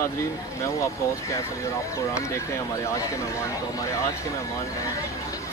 ناظرین میں ہوں آپ کا ہوسٹ کیس علی اور آپ پروگرام دیکھ رہے ہیں ہمارے آج کے مہمان۔ تو ہمارے آج کے مہمان ہیں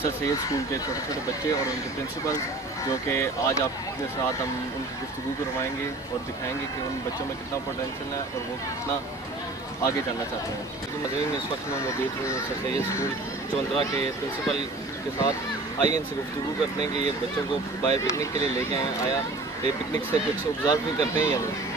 سر سید اسکول کے چھوٹے چھوٹے بچے اور ان کے پرنسپل جو کہ آج آپ کے ساتھ ہم ان کی گفتگو کروائیں گے اور دکھائیں گے کہ ان بچوں میں کتنا پوٹینشیل ہے اور وہ کتنا آگے جانا چاہتے ہیں۔ ناظرین اس وقت میں موجود ہوں سر سید اسکول چوندرا کے پرنسپل کے ساتھ۔ آئیے ان سے گفتگو کرتے ہیں کہ یہ بچوں کو بائی پکنک کے لیے لے کے آئے آیا یہ پکنک سے کچھ آبزرو بھی کرتے ہیں یا نہیں؟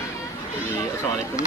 جی السلام علیکم۔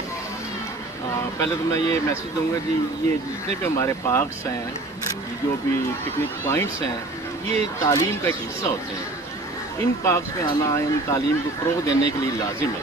پہلے تو میں یہ میسیج دوں گا جی یہ جتنے بھی ہمارے پارکس ہیں، جو بھی پکنک پوائنٹس ہیں، یہ تعلیم کا ایک حصہ ہوتے ہیں۔ ان پارکس میں آنا، ان تعلیم کو فروغ دینے کے لیے لازم ہے۔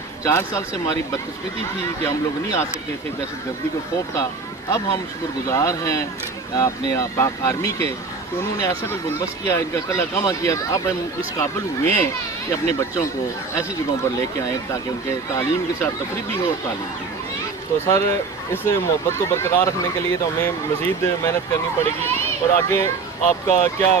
چار سال سے ہماری بدقسمتی تھی کہ ہم لوگ نہیں آ سکتے تھے، دہشت گردی کا خوف تھا۔ اب ہم شکر گزار ہیں اپنے پاک آرمی کے کہ انہوں نے ایسا کوئی بندوبست کیا، ان کا کل کما کیا۔ تو اب ہم اس قابل ہوئے ہیں کہ اپنے بچوں کو ایسی جگہوں پر لے کے آئیں تاکہ ان کے تعلیم کے ساتھ تفریح بھی ہو اور تعلیم بھی ہو۔ تو سر اس محبت کو برقرار رکھنے کے لیے تو ہمیں مزید محنت کرنی پڑے گی۔ اور آگے آپ کا کیا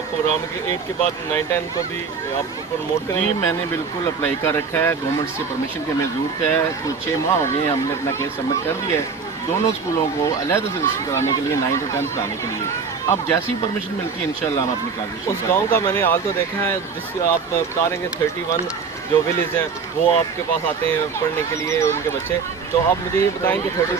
پروگرام ہے ایٹ کے بعد نائن ٹین کو بھی آپ کو پروموٹ کریں جی میں نے بالکل اپلائی کر رکھا ہے۔ گورنمنٹ سے پرمیشن کی ہمیں ضرورت ہے۔ تو چھ ماہ ہو گئے ہیں ہم نے اپنا کیس سبمٹ کر دیا ہے۔ دونوں اسکولوں کو علیحدہ سے رجسٹر کرانے کے لیے نائنتھ اور ٹینتھ کرانے کے لیے۔ اب جیسی پرمیشن ملتی ہے انشاءاللہ ہم اپنی کلاس اس گاؤں کا میں نے حال تو دیکھا ہے جس آپ بتا رہے ہیں کہ تھرٹی ون جو ولیج ہیں، وہ آپ کے پاس آتے ہیں پڑھنے کے لیے ان کے بچے۔ تو آپ مجھے یہ بتائیں کہ تھرٹی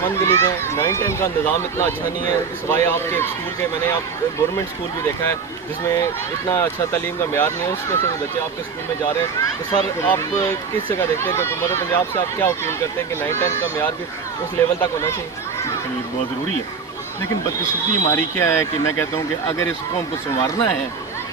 ون ولیج ہیں نائن ٹین کا نظام اتنا اچھا نہیں ہے، سوائے آپ کے اسکول کے، میں نے آپ گورنمنٹ اسکول بھی دیکھا ہے، جس میں اتنا اچھا تعلیم کا معیار نہیں ہے، اس میں سے بچے آپ کے اسکول میں جا رہے ہیں۔ تو سر، آپ کس جگہ دیکھتے ہیں کہ حکومت پنجاب سے آپ کیا اپیل کرتے ہیں کہ نائن ٹین کا معیار بھی اس لیول تک ہونا چاہیے؟ لیکن یہ بہت ضروری ہے۔ لیکن بدقسمتی ہماری کیا ہے کہ میں کہتا ہوں کہ اگر اس قوم کو سنوارنا ہے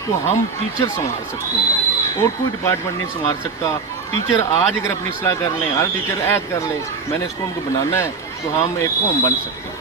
تو ہم ٹیچر سنوار سکتے ہیں۔ اور کوئی ڈپارٹمنٹ نہیں سنوار سکتا۔ ٹیچر آج اگر اپنی اصلاح کر لیں، ہر ٹیچر عید کر لے، میں نے اس قوم کو بنانا ہے تو ہم ایک قوم بن سکتے ہیں۔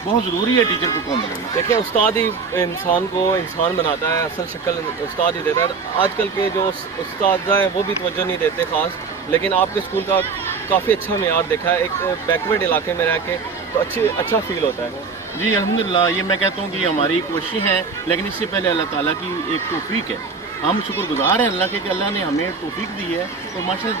بہت ضروری ہے ٹیچر کو قوم بنانا۔ دیکھیں، استاد ہی انسان کو انسان بناتا ہے، اصل شکل استاد ہی دیتا ہے۔ آج کل کے جو استاد ہیں، وہ بھی توجہ نہیں دیتے خاص۔ لیکن آپ کے اسکول کا کافی اچھا معیار دیکھا ہے۔ ایک بیکورڈ علاقے میں رہ کے تو اچھے اچھا فیل ہوتا ہے۔ جی الحمدللہ، یہ میں کہتا ہوں کہ یہ ہماری کوشش ہے لیکن اس سے پہلے اللہ تعالیٰ کی ایک توفیق ہے۔ ہم شکر گزار ہیں اللہ کے کہ اللہ نے ہمیں توفیق دی ہے۔ اور ماشاء اللہ،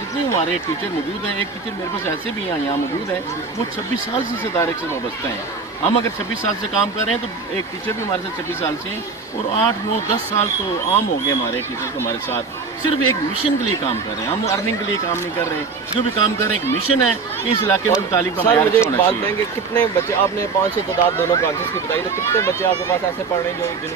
جتنے ہمارے ٹیچر موجود ہیں، ایک ٹیچر میرے پاس ایسے بھی ہیں، یہاں موجود ہیں، وہ چھبیس سال سے اس ادارے سے وابستہ ہیں۔ ہم اگر چھبیس سال سے کام کر رہے ہیں تو ایک ٹیچر بھی ہمارے ساتھ چھبیس سال سے ہیں۔ اور آٹھ نو دس سال تو عام ہو گئے ہمارے ٹیچر ہمارے ساتھ۔ صرف ایک مشن کے لیے کام کر رہے ہیں۔ ہم ارننگ کے لیے کام نہیں کر رہے۔ جو بھی کام کر رہے ہیں ایک مشن ہے کہ اس علاقے میں تعلیم کا مجھے ایک بات دیں کہ کتنے بچے آپ نے پانچ سو تعداد دونوں برانچز کی بتائی تو کتنے بچے آپ کے پاس ایسے پڑھ رہے ہیں جو جن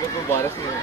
میں کوئی وائرس نہیں ہے؟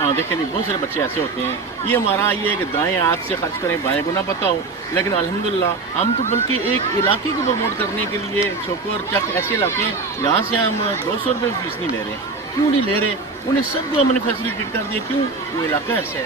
ہاں دیکھیں نہیں بہت سارے بچے ایسے ہوتے ہیں۔ یہ ہمارا یہ ہے کہ دائیں ہاتھ سے خرچ کریں بائیں کو نہ پتہ ہو۔ لیکن الحمدللہ ہم تو بلکہ ایک علاقے کو پروموٹ کرنے کے لیے چھوکر چک ایسے علاقے ہیں جہاں سے ہم دو سو روپئے فیس نہیں لے رہے۔ کیوں نہیں لے رہے؟ انہیں سب کو ہم نے فیسلیٹیٹ کر دیا کیوں؟ وہ علاقہ ایسا ہے۔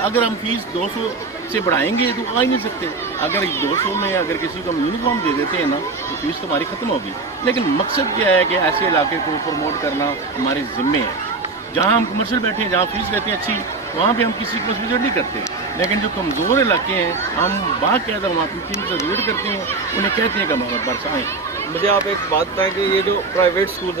اگر ہم فیس دو سو سے بڑھائیں گے تو آ ہی نہیں سکتے۔ اگر دو سو میں اگر کسی کو ہم یونیفارم دے دیتے ہیں نا، تو فیس تو ہماری ختم ہوگی۔ لیکن مقصد کیا ہے کہ ایسے علاقے کو پروموٹ کرنا ہمارے ذمے ہے۔ جہاں ہم کمرشل بیٹھے ہیں، جہاں فیس لیتے ہیں اچھی، وہاں پہ ہم کسی کو نہیں کرتے۔ لیکن جو کمزور علاقے ہیں ہم باقاعدہ وہاں اپنی ٹیم سے وزٹ کرتے ہیں انہیں کہتے ہیں کہ ہمارے برس آئیں۔ مجھے آپ ایک بات بتائیں کہ یہ جو پرائیویٹ اسکول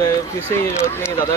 ہیں فیسیں یہ جو اتنی زیادہ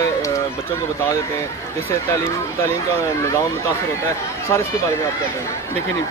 بچوں کو بتا دیتے ہیں جس سے تعلیم تعلیم کا نظام متاثر ہوتا ہے سر اس کے بارے میں آپ کہیں؟ گے لیکن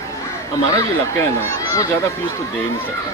ہمارا جو علاقہ ہے نا وہ زیادہ فیس تو دے ہی نہیں سکتا۔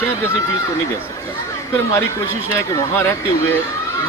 شہر جیسی فیس تو نہیں دے سکتا۔ پھر ہماری کوشش ہے کہ وہاں رہتے ہوئے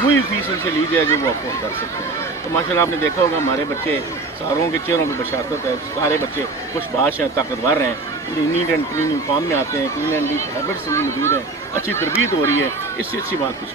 وہی فیس ان سے لی جائے جو وہ افورڈ کر سکتے ہیں۔ تو ماشاء اللہ آپ نے دیکھا ہوگا ہمارے بچے ساروں کے چہروں پہ بشارت ہے سارے بچے خوش باش ہیں طاقتور ہیں نیٹ اینڈ کلین یونیفارم میں آتے ہیں کلین اینڈ نیٹ ہیبٹس بھی موجود ہیں اچھی تربیت ہو رہی ہے اس سے اچھی بات کچھ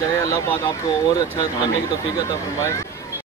چلے اللہ پاک آپ کو اور اچھا کرنے کی توفیق عطا فرمائے۔